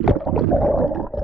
Thank you.